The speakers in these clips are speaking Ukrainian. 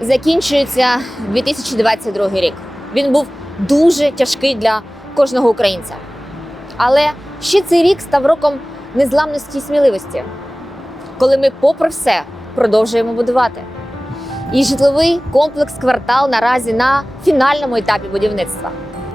закінчується 2022 рік. Він був дуже тяжкий для кожного українця. Але ще цей рік став роком незламності і сміливості, коли ми, попри все, продовжуємо будувати. І житловий комплекс квартал наразі на фінальному етапі будівництва.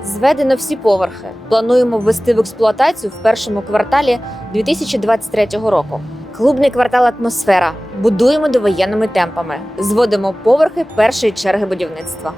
Зведено всі поверхи. Плануємо ввести в експлуатацію в першому кварталі 2023 року. Клубний квартал Атмосфера. Будуємо довоєнними темпами. Зводимо поверхи першої черги будівництва.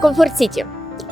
Комфорт Сіті.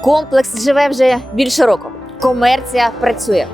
Комплекс живе вже більше року. Комерція працює.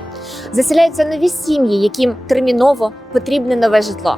Заселяються нові сім'ї, яким терміново потрібне нове житло.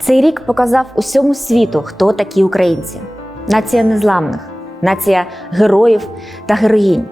Цей рік показав усьому світу, хто такі українці. Нація незламних, нація героїв та героїнь.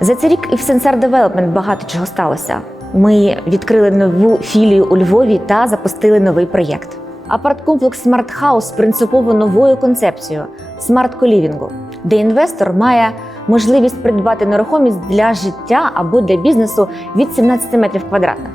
За цей рік і в Sensor Development багато чого сталося. Ми відкрили нову філію у Львові та запустили новий проєкт. Апарткомплекс Smart House принципово новою концепцією смарт-колівінгу, де інвестор має можливість придбати нерухомість для життя або для бізнесу від 17 метрів квадратних.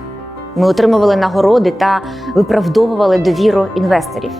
Ми отримували нагороди та виправдовували довіру інвесторів.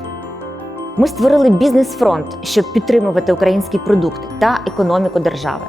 Ми створили бізнес-фронт, щоб підтримувати українські продукти та економіку держави.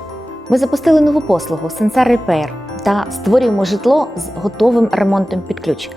Ми запустили нову послугу Sensar Repair та створюємо житло з готовим ремонтом під ключ.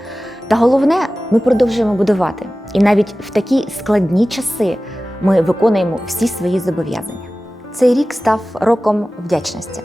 Та головне, ми продовжуємо будувати. І навіть в такі складні часи ми виконуємо всі свої зобов'язання. Цей рік став роком вдячності.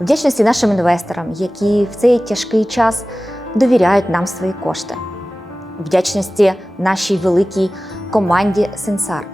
Вдячності нашим інвесторам, які в цей тяжкий час довіряють нам свої кошти. Вдячності нашій великій команді Сенсар.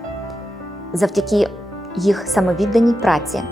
Завдяки їх самовідданій праці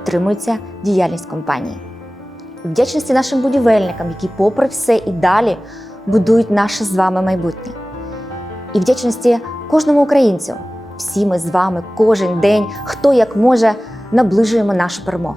підтримується діяльність компанії. Вдячності нашим будівельникам, які, попри все і далі будують наше з вами майбутнє. І вдячності кожному українцю. Всі ми з вами кожен день, хто як може, наближуємо нашу перемогу.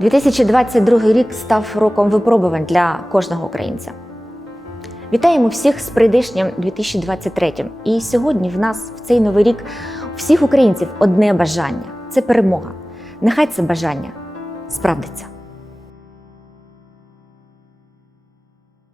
2022 рік став роком випробувань для кожного українця. Вітаємо всіх з прийдешнім 2023. І сьогодні в нас в цей новий рік всіх українців одне бажання це перемога. Нехай це бажання справдиться.